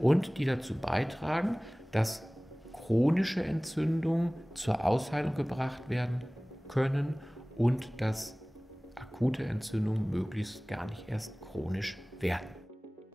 und die dazu beitragen, dass chronische Entzündungen zur Ausheilung gebracht werden können und dass akute Entzündungen möglichst gar nicht erst chronisch werden.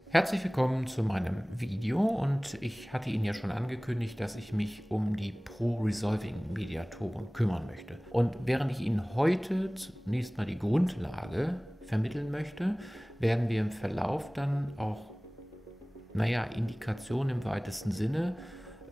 Herzlich willkommen zu meinem Video und ich hatte Ihnen ja schon angekündigt, dass ich mich um die Pro-Resolving-Mediatoren kümmern möchte. Und während ich Ihnen heute zunächst mal die Grundlage vermitteln möchte, werden wir im Verlauf dann auch, naja, Indikationen im weitesten Sinne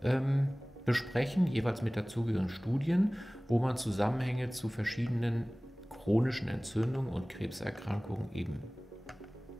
ähm, besprechen, jeweils mit dazugehörigen Studien, wo man Zusammenhänge zu verschiedenen chronischen Entzündungen und Krebserkrankungen eben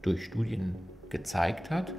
durch Studien gezeigt hat.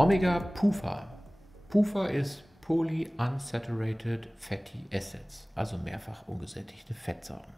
Omega-PUFA. PUFA ist Polyunsaturated Fatty Acids, also mehrfach ungesättigte Fettsäuren.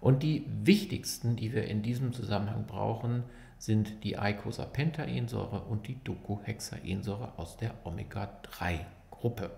Und die wichtigsten, die wir in diesem Zusammenhang brauchen, sind die Eicosapentaensäure und die Docosahexaensäure aus der Omega-3-Gruppe.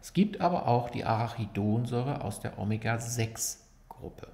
Es gibt aber auch die Arachidonsäure aus der Omega-6-Gruppe.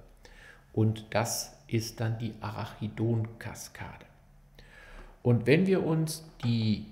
Und das ist dann die Arachidonkaskade. Und wenn wir uns die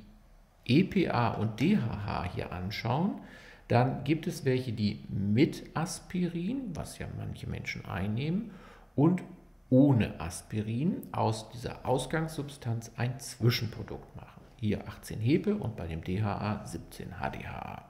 EPA und DHH hier anschauen, dann gibt es welche, die mit Aspirin, was ja manche Menschen einnehmen, und ohne Aspirin aus dieser Ausgangssubstanz ein Zwischenprodukt machen. Hier 18 Hepe und bei dem DHA 17 HDHA.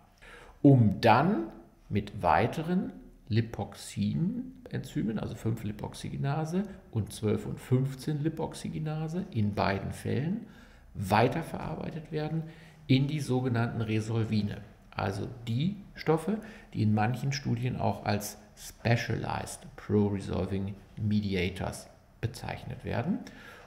Um dann mit weiteren Lipoxin-Enzymen, also 5 Lipoxygenase und 12 und 15 Lipoxygenase in beiden Fällen weiterverarbeitet werden in die sogenannten Resolvine, also die Stoffe, die in manchen Studien auch als Specialized Pro-Resolving Mediators bezeichnet werden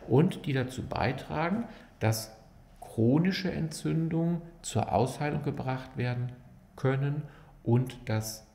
und die dazu beitragen, dass chronische Entzündungen zur Ausheilung gebracht werden können und dass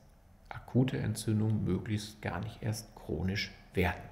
akute Entzündungen möglichst gar nicht erst chronisch werden.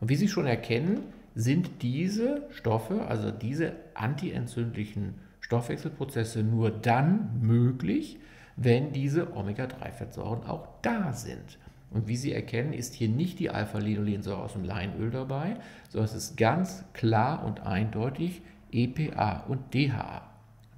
Und wie Sie schon erkennen, sind diese Stoffe, also diese antientzündlichen Stoffwechselprozesse nur dann möglich, wenn diese Omega-3-Fettsäuren auch da sind. Und wie Sie erkennen, ist hier nicht die Alpha-Linolensäure aus dem Leinöl dabei, sondern es ist ganz klar und eindeutig EPA und DHA.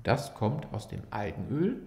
Das kommt aus dem Algenöl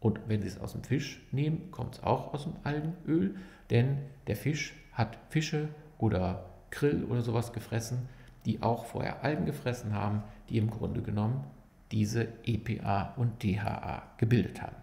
und wenn Sie es aus dem Fisch nehmen, kommt es auch aus dem Algenöl, denn der Fisch hat Fische oder Krill oder sowas gefressen, die auch vorher Algen gefressen haben, die im Grunde genommen diese EPA und DHA gebildet haben.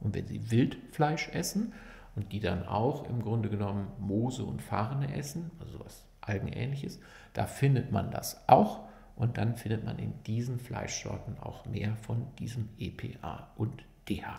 Und wenn Sie Wildfleisch essen und die dann auch im Grunde genommen Moose und Farne essen, also was Algenähnliches, da findet man das auch und dann findet man in diesen Fleischsorten auch mehr von diesem EPA und DHA.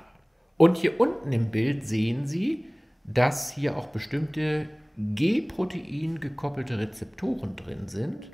Und hier unten im Bild sehen Sie, dass hier auch bestimmte G-Protein gekoppelte Rezeptoren drin sind.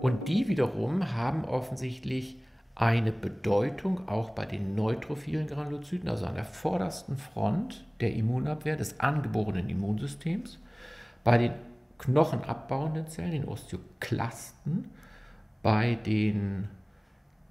Und die wiederum haben offensichtlich eine Bedeutung auch bei den neutrophilen Granulozyten, also an der vordersten Front der Immunabwehr des angeborenen Immunsystems, bei den knochenabbauenden Zellen, den Osteoklasten, bei den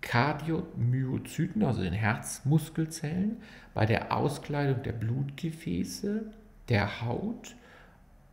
Kardiomyozyten, also den Herzmuskelzellen, bei der Auskleidung der Blutgefäße, der Haut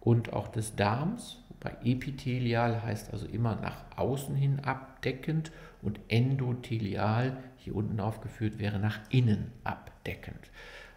und auch des Darms. Bei epithelial heißt also immer nach außen hin abdeckend und endothelial, hier unten aufgeführt, wäre nach innen abdeckend,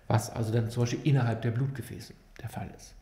was also dann zum Beispiel innerhalb der Blutgefäße der Fall ist.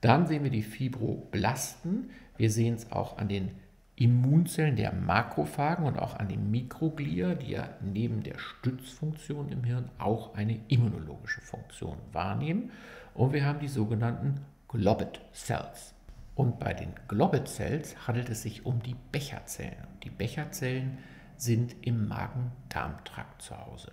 Dann sehen wir die Fibroblasten. Wir sehen es auch an den Immunzellen der Makrophagen und auch an den Mikroglia, die ja neben der Stützfunktion im Hirn auch eine immunologische Funktion wahrnehmen. Und wir haben die sogenannten Globet Cells. Und bei den Globet Cells handelt es sich um die Becherzellen. Die Becherzellen sind im Magen-Darm-Trakt zu Hause.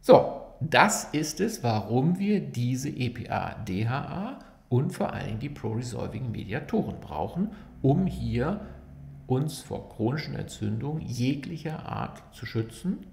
So, das ist es, warum wir diese EPA-DHA und vor Dingen die Pro-Resolving Mediatoren brauchen, um hier uns vor chronischen Entzündungen jeglicher Art zu schützen,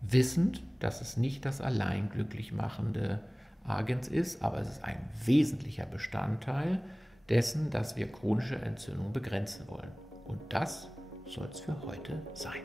wissend, dass es nicht das allein glücklich machende Agens ist, aber es ist ein wesentlicher Bestandteil dessen, dass wir chronische Entzündung begrenzen wollen. Und das soll es für heute sein.